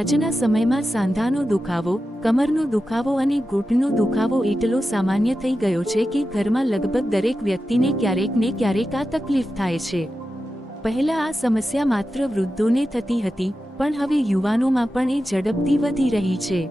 આજના સમયમાં સાંધાનો દુખાવો, કમરનો દુખાવો અને ઘૂંટનો દુખાવો એટલો સામાન્ય થઈ ગયો છે કે ઘરમાં લગભગ દરેક વ્યક્તિને ક્યારેક ને ક્યારેક આ તકલીફ થાય છે. પહેલા આ સમસ્યા માત્ર વૃદ્ધોને થતી હતી, પણ હવે યુવાનોમાં પણ એ ઝડપથી વધી રહી છે.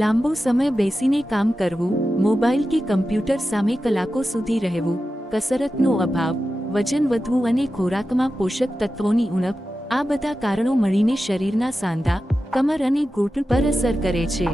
લાંબો સમય બેસીને કામ કરવું, મોબાઈલ કે કમ્પ્યુટર સામે કલાકો સુધી રહેવું, કસરતનો અભાવ, વજન વધવું અને ખોરાકમાં પોષક તત્વોની ઉણપ, આ બધા કારણો મળીને શરીરના સાંધા કમર અને ઘૂંટણ પર અસર કરે છે.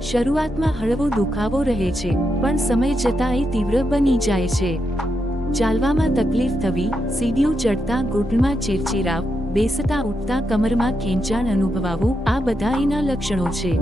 શરૂઆતમાં હળવો દુખાવો રહે છે, પણ સમય જતાં એ તીવ્ર બની જાય છે. ચાલવામાં તકલીફ થવી, સીડીઓ ચડતા ઘૂંટણમાં ચીરચીરાવ, બેસતા, ઉઠતા, કમરમાં ખેંચાણ અનુભવાવું, આ બધા એના લક્ષણો છે.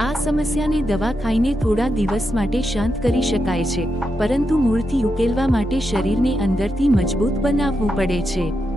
આ સમસ્યાને દવા ખાઈને થોડા દિવસ માટે શાંત કરી શકાય છે, પરંતુ મૂળથી ઉકેલવા માટે શરીરને અંદરથી મજબૂત બનાવવું પડે છે.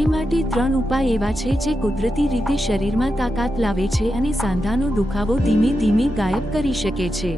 એ માટે ત્રણ ઉપાય એવા છે જે કુદરતી રીતે શરીરમાં તાકાત લાવે છે અને સાંધાનો દુખાવો ધીમે ધીમે ગાયબ કરી શકે છે.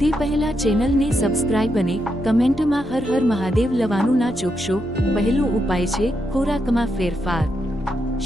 તે પહેલા ચેનલને સબસ્ક્રાઇબ અને કમેન્ટમાં હર હર મહાદેવ લવાનું ના ચૂકશો. પહેલો ઉપાય છે ખોરાકમાં ફેરફાર.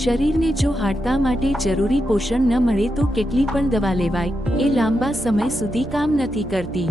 શરીરને જો હાડકા માટે જરૂરી પોષણ ન મળે તો કેટલી પણ દવા લેવાય, એ લાંબા સમય સુધી કામ નથી કરતી.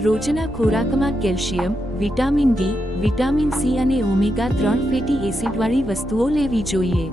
રોજના ખોરાકમાં calcium, vitamin D vitamin C અને ઓમેગા ત્રણ ફેટી એસિડવાળી વસ્તુઓ લેવી જોઈએ.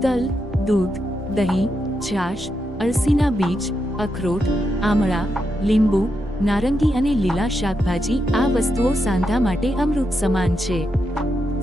તલ, દૂધ, દહીં, છાશ, અળસીના બીજ, અખરોટ, આમળા, લીંબુ, નારંગી અને લીલા શાકભાજી આ વસ્તુઓ સાંધા માટે અમૃત સમાન છે.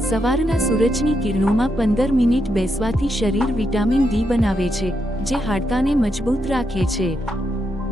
સવારના સૂરજની કિરણોમાં પંદર મિનિટ બેસવાથી શરીર વિટામિન ડી બનાવે છે, જે હાડકાને મજબૂત રાખે છે.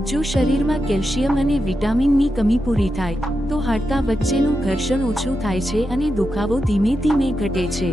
જો શરીરમાં કેલ્શિયમ અને વિટામિનની કમી પૂરી થાય, તો હાડકા વચ્ચેનું ઘર્ષણ ઓછું થાય છે અને દુખાવો ધીમે ધીમે ઘટે છે.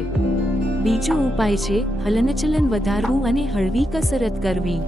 બીજો ઉપાય છે હલનચલન વધારવું અને હળવી કસરત કરવી.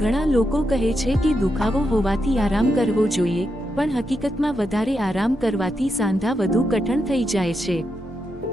ઘણા લોકો કહે છે કે દુખાવો હોવાથી આરામ કરવો જોઈએ, પણ હકીકતમાં વધારે આરામ કરવાથી સાંધા વધુ કઠણ થઈ જાય છે.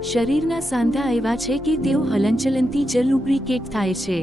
શરીરના સાંધા એવા છે કે તેઓ હલનચલનથી જ લુબ્રિકેટ થાય છે.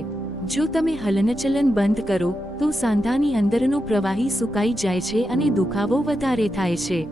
જો તમે હલનચલન બંધ કરો તો સાંધાની અંદરનો પ્રવાહી સુકાઈ જાય છે અને દુખાવો વધારે થાય છે.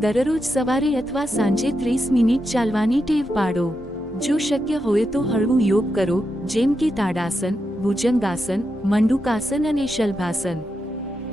દરરોજ સવારે અથવા સાંજે ત્રીસ મિનિટ ચાલવાની ટેવ પાડો. જો શક્ય હોય તો હળવું યોગ કરો, જેમ કે તાડાસન ભુજંગાસન, મંડુકાસન અને શલભાસન.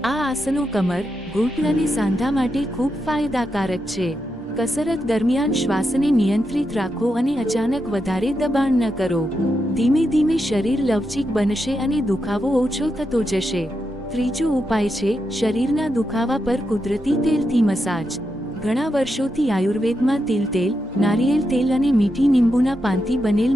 આ આસનો કમર ઘૂંટણ અને સાંધા માટે ખૂબ ફાયદાકારક છે. કસરત દરમિયાન શ્વાસને નિયંત્રિત રાખો અને અચાનક વધારે દબાણ ન કરો. ધીમે ધીમે શરીર લવચીક બનશે અને દુખાવો ઓછો થતો જશે. ત્રીજો ઉપાય છે, શરીરના દુખાવા પર કુદરતી તેલથી મસાજ. ઘણા વર્ષોથી આયુર્વેદમાં તિલ તેલ, નારિયેલ તેલ અને મીઠી લીંબુના પાનથી બનેલ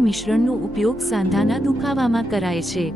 મિશ્રણનો ઉપયોગ સાંધાના દુખાવામાં કરાય છે.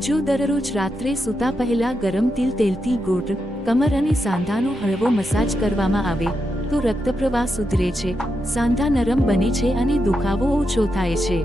જો દરરોજ રાત્રે સૂતા પહેલા ગરમ તિલ તેલથી ગોઠ, કમર અને સાંધાનો હળવો મસાજ કરવામાં આવે. તો રક્તપ્રવાહ સુધરે છે. સાંધા નરમ બને છે અને દુખાવો ઓછો થાય છે.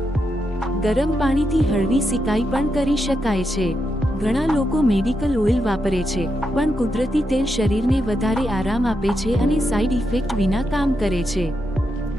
ગરમ પાણીથી હળવી સિકાઈ પણ કરી શકાય છે. ઘણા લોકો મેડિકલ ઓઇલ વાપરે છે, પણ કુદરતી તેલ શરીરને વધારે આરામ આપે છે અને સાઇડ ઇફેક્ટ વિના કામ કરે છે.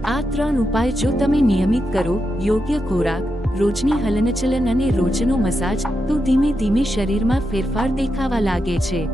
આ ત્રણ ઉપાય જો તમે નિયમિત કરો, યોગ્ય ખોરાક, રોજની હલનચલન અને રોજનો મસાજ, તો ધીમે ધીમે શરીરમાં ફેરફાર દેખાવા લાગે છે.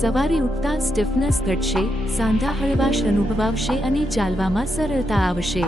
સવારે ઉઠતા સ્ટિફનેસ ઘટશે, સાંધા હળવાશ અનુભવાવશે અને ચાલવામાં સરળતા આવશે.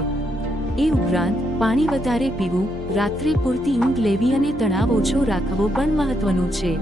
એ ઉપરાંત, પાણી વધારે પીવું, રાત્રે પૂરતી ઊંઘ લેવી અને તણાવ ઓછો રાખવો પણ મહત્વનું છે.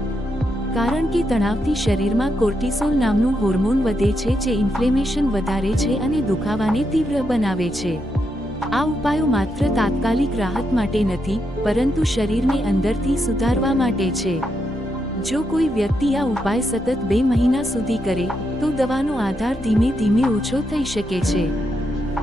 કારણ કે તણાવથી શરીરમાં કોર્ટિસોલ નામનું હોર્મોન વધે છે જે ઇન્ફ્લેમેશન વધારે છે અને દુખાવાને તીવ્ર બનાવે છે. આ ઉપાયો માત્ર તાત્કાલિક રાહત માટે નથી, પરંતુ શરીરને અંદરથી સુધારવા માટે છે. જો કોઈ વ્યક્તિ આ ઉપાય સતત બે મહિના સુધી કરે, તો દવાનો આધાર ધીમે ધીમે ઓછો થઈ શકે છે.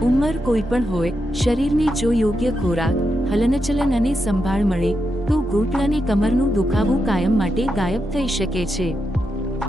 ઉંમર કોઈ પણ હોય, શરીરને જો યોગ્ય ખોરાક, હલનચલન અને સંભાળ મળે, તો અને કમરનું દુખાવું કાયમ માટે ગાયબ થઈ શકે છે.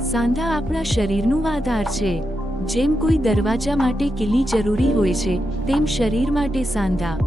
સાંધા આપણા શરીરનું આધાર છે. જેમ કોઈ દરવાજા માટે કિલ્લી જરૂરી હોય છે, તેમ શરીર માટે સાંધા.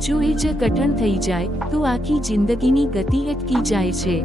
જો એ જ કઠણ થઈ જાય, તો આખી જિંદગીની ગતિ અટકી જાય છે.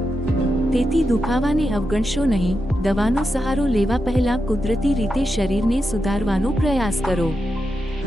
તેથી દુખાવાને અવગણશો નહીં. દવાનો સહારો લેવા પહેલાં કુદરતી રીતે શરીરને સુધારવાનો પ્રયાસ કરો.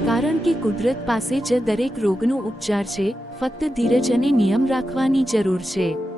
કારણ કે કુદરત પાસે જ દરેક રોગનો ઉપચાર છે. ફક્ત ધીરજ અને નિયમ રાખવાની જરૂર છે.